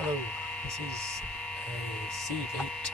Hello, this is a Seagate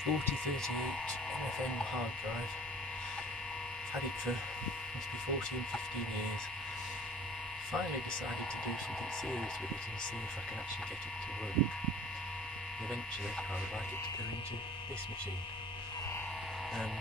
4038 MFM hard drive. I've had it for must be 14, 15 years. Finally decided to do something serious with it and see if I can actually get it to work. Eventually I would like it to go into this machine. Um,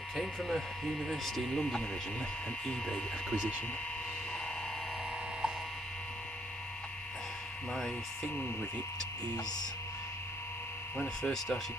it came from a university in London originally, an eBay acquisition. My thing with it is when I first started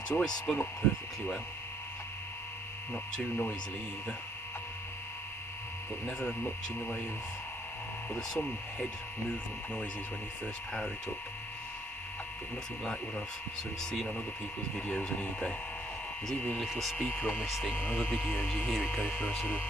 it's always spun up perfectly well. Not too noisily either. But never much in the way of well there's some head movement noises when you first power it up but nothing like what I've sort of seen on other people's videos on eBay. There's even a little speaker on this thing on other videos you hear it go for a sort of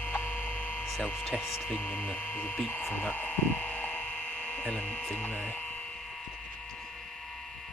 self-test thing and there's a beep from that element thing there.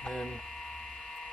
Um,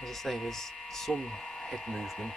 as I say, there's some head movement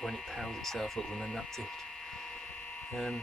when it powers itself up and then that's it. Um,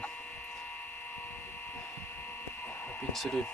I've been sort of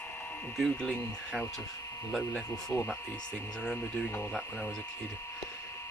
googling how to low level format these things. I remember doing all that when I was a kid,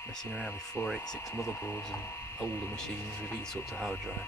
messing around with 486 motherboards and older machines with these sorts of hard drives.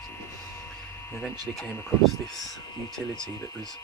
And eventually came across this utility that was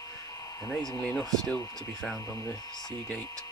amazingly enough still to be found on the Seagate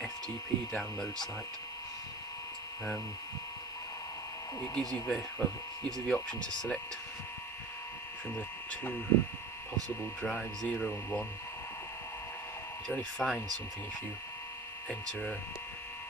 FTP download site. Um, it gives you the well, it gives you the option to select from the two possible drives, zero and one. It only finds something if you enter a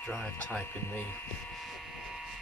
drive type in the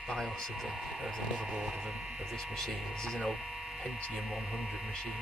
BIOS of the, of the motherboard of, a, of this machine. This is an old Pentium 100 machine.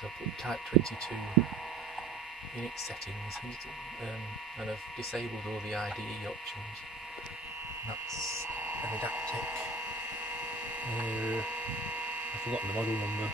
So I've put type 22 in its settings and, um, and I've disabled all the IDE options. That's an Adaptec. Uh, I've forgotten the model number.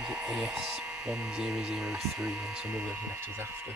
Is it AS1003 and some other letters after?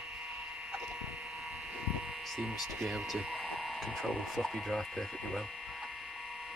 Seems to be able to control floppy drive perfectly well.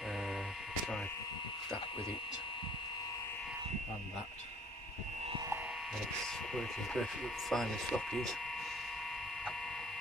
Uh, try that with it and that. It's working perfectly fine with floppies.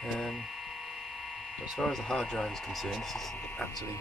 Um, as far as the hard drive is concerned, this is actually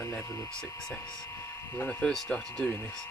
a level of success. When I first started doing this,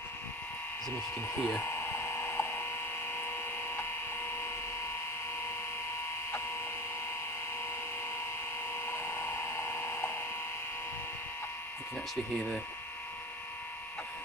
I don't know if you can hear, you can actually hear the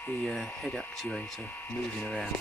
the uh, head actuator moving around.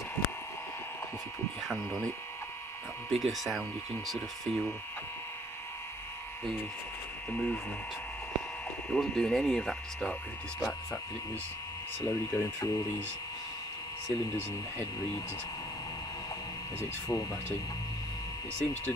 If you put your hand on it, that bigger sound you can sort of feel the, the movement. It wasn't doing any of that to start with, despite the fact that it was slowly going through all these cylinders and head reads as it's formatting. It seems to,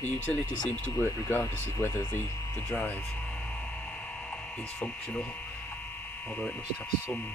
the utility seems to work regardless of whether the, the drive is functional, although it must have some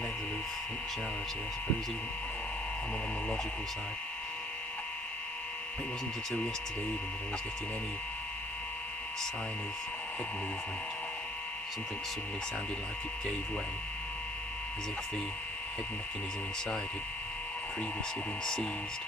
level of functionality, I suppose, even on the, logical side. It wasn't until yesterday evening that I was getting any sign of head movement. Something suddenly sounded like it gave way, as if the head mechanism inside had previously been seized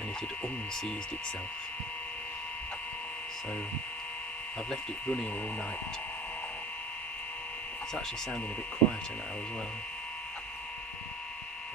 and it had unseized itself. So I've left it running all night. It's actually sounding a bit quieter now as well.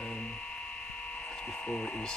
Um, before it was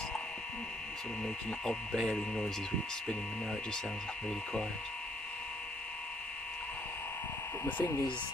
sort of making odd bearing noises with it spinning, and now it just sounds really quiet. But the thing is,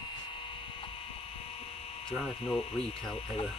drive naught recal error.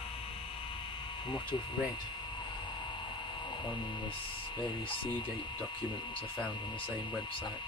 From what I've read on this various Seagate documents I found on the same website,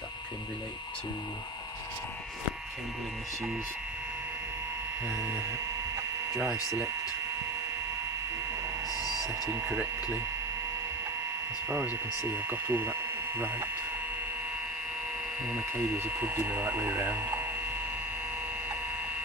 that can relate to cabling issues, uh, drive select set incorrectly. As far as I can see I've got all that right. All my cables are plugged in the right way around.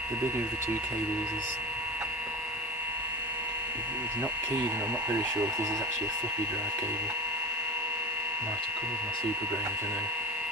The bigger of the two cables is it's not keyed and I'm not very sure if this is actually a floppy drive cable. Might have with my SuperBrain, I don't know.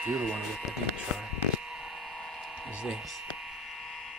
The other one I didn't try is this.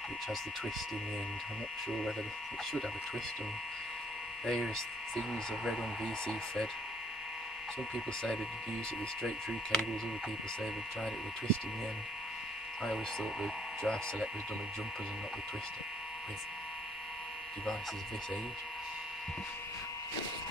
Which has the twist in the end. I'm not sure whether it should have a twist and various things I've read on VC Fed. Some people say they did use it with straight through cables, other people say they've tried it with a twist in the end. I always thought the drive select was done with jumpers and not with twisting with devices this age.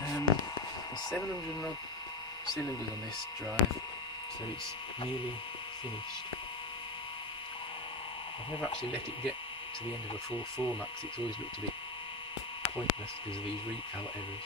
Um, there's 700 odd cylinders on this drive, so it's nearly finished. I've never actually let it get to the end of a full format because it's always looked a bit pointless because of these recal errors.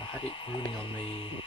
I had it running on the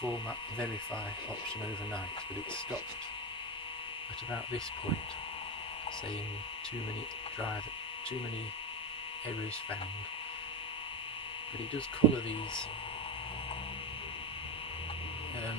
format verify option overnight, but it stopped at about this point, saying too many drive, too many errors found. But it does colour these um,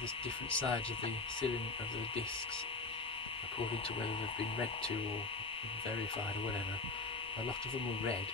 there's different sides of the cylinder of the discs according to whether they've been read to or verified or whatever. A lot of them were red,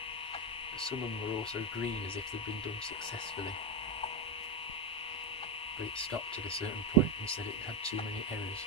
but some of them were also green as if they'd been done successfully. But it stopped at a certain point and said it had too many errors.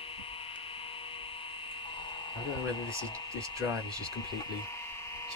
I don't know whether this is this drive is just completely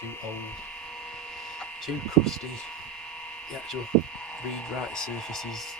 too old, too crusty. The actual read-write surface is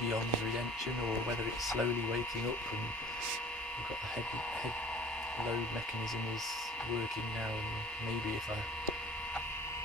beyond redemption, or whether it's slowly waking up and we've got the head, head load mechanism is working now, and maybe if I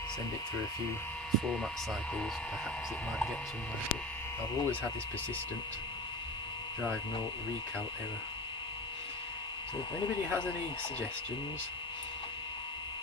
send it through a few format cycles, perhaps it might get somewhere. But I've always had this persistent drive naught recal error. So if anybody has any suggestions,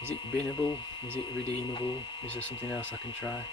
is it binnable? Is it redeemable? Is there something else I can try?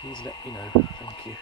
Please let me know. Thank you.